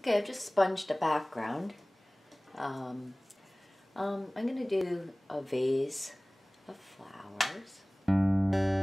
Okay, I've just sponged a background. Um, um, I'm going to do a vase of flowers.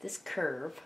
This curve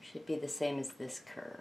should be the same as this curve.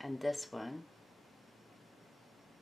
And this one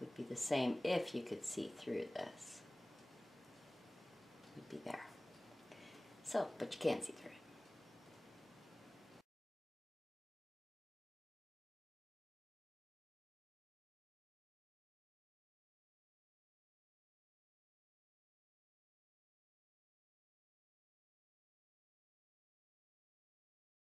would be the same if you could see through this. Would be there. So, but you can't see through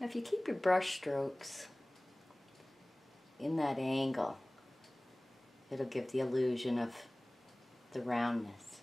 Now if you keep your brush strokes in that angle, it'll give the illusion of the roundness.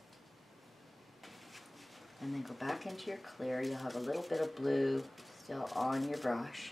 And then go back into your clear. You'll have a little bit of blue still on your brush.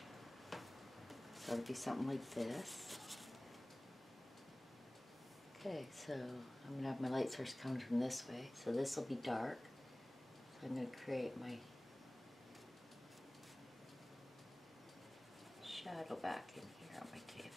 So it'll be something like this. Okay, so I'm going to have my light source coming from this way. So this will be dark. So I'm going to create my shadow back in here on my table.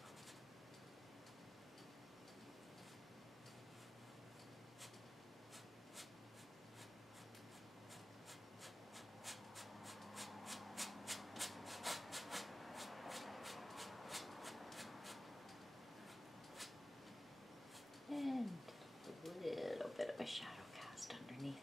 And a little bit of a shadow cast underneath.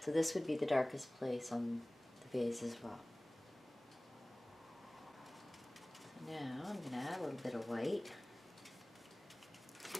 So this would be the darkest place on the vase as well. So now I'm going to add a little bit of white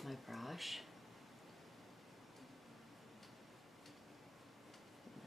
my brush.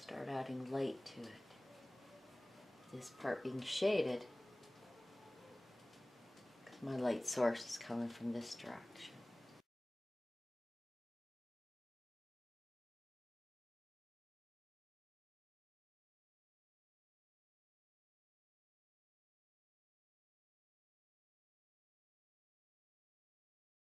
Start adding light to it. This part being shaded because my light source is coming from this direction.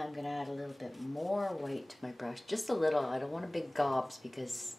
I'm going to add a little bit more white to my brush, just a little. I don't want a big gobs because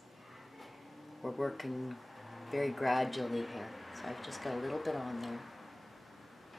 we're working very gradually here. So I've just got a little bit on there.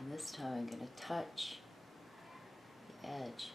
And this time I'm going to touch the edge.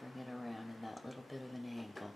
Bring it around in that little bit of an angle.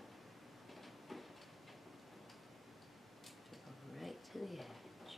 Go right to the edge.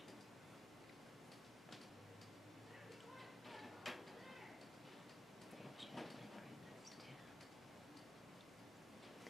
Very gently bring this down.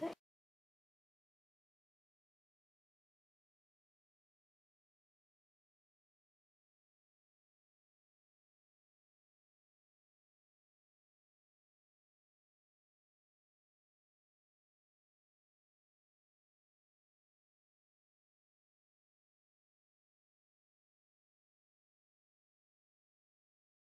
Good.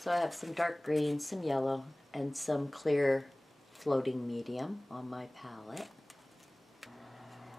So I have some dark green, some yellow, and some clear floating medium on my palette.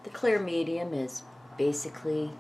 The clear medium is basically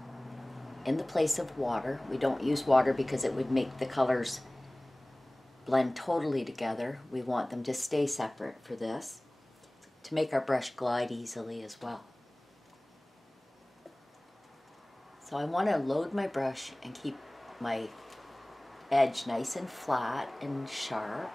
in the place of water. We don't use water because it would make the colors blend totally together. We want them to stay separate for this to make our brush glide easily as well. So I want to load my brush and keep my edge nice and flat and sharp.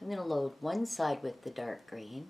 I'm going to load one side with the dark green,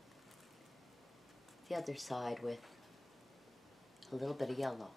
the other side with a little bit of yellow.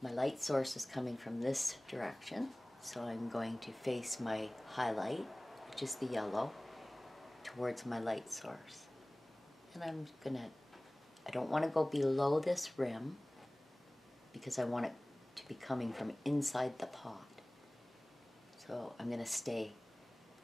My light source is coming from this direction, so I'm going to face my highlight, which is the yellow, towards my light source. And I'm gonna, I don't wanna go below this rim because I want it to be coming from inside the pot. So I'm gonna stay,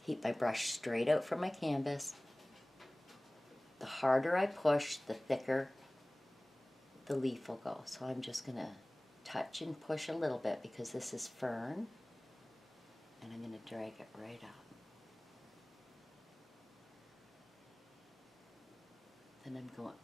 keep my brush straight out from my canvas. The harder I push, the thicker the leaf will go. So I'm just gonna touch and push a little bit because this is fern. And I'm gonna drag it right up. Then I'm going,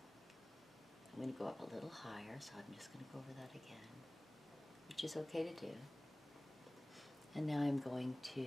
I'm gonna go up a little higher, so I'm just gonna go over that again, which is okay to do. And now I'm going to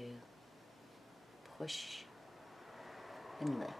push and lift.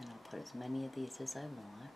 And I'll put as many of these as I want.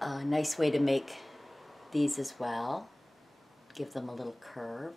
A nice way to make these as well, give them a little curve.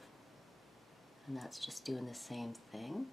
And that's just doing the same thing.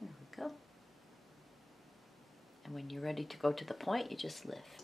There we And when you're ready to go to the point, you just lift.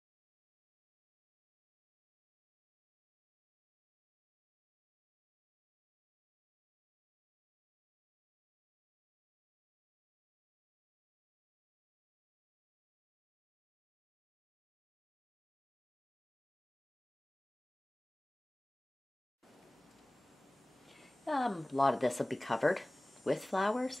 Um, a lot of this will be covered with flowers.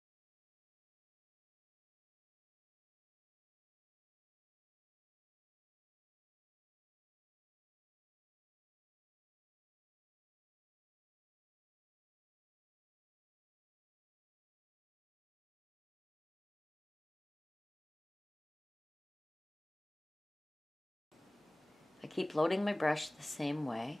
Keep loading my brush the same way.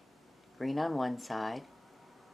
Green on one side,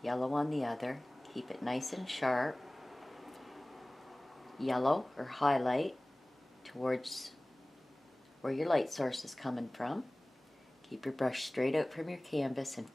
yellow on the other. Keep it nice and sharp. Yellow or highlight towards where your light source is coming from. Keep your brush straight out from your canvas and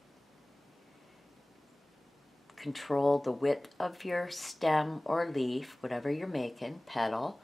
control the width of your stem or leaf, whatever you're making, petal,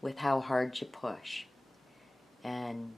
with how hard you push. And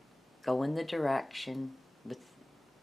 go in the direction with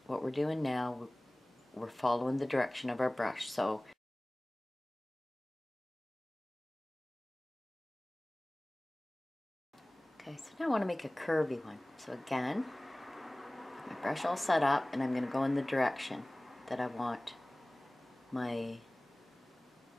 what we're doing now. We're following the direction of our brush. So Okay, so now I want to make a curvy one. So again, my brush all set up and I'm going to go in the direction that I want my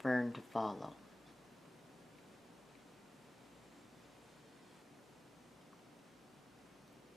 fern to follow.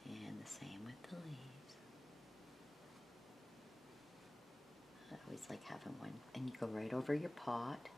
And the same with the leaves. I always like having one. And you go right over your pot.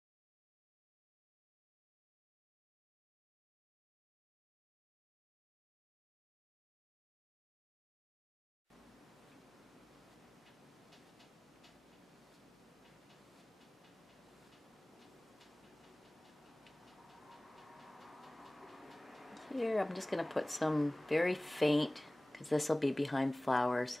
Here I'm just going to put some very faint, because this will be behind flowers,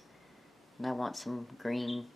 and I want some green,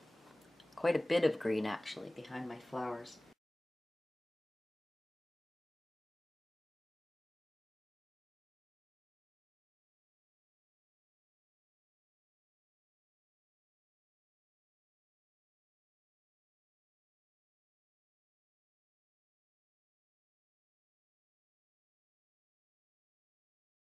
quite a bit of green actually behind my flowers.